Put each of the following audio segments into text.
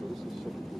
So this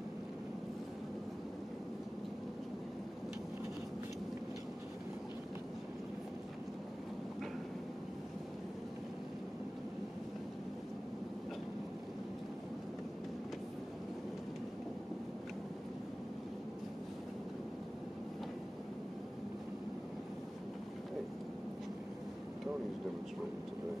demonstrating today.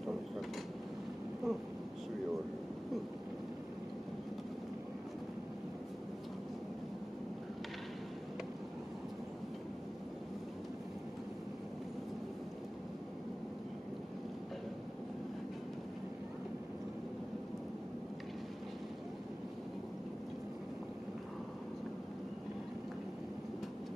Started prepping.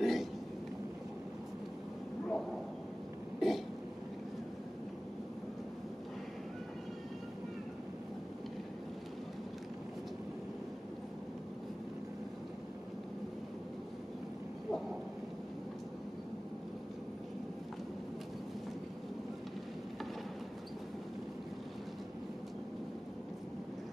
Hey.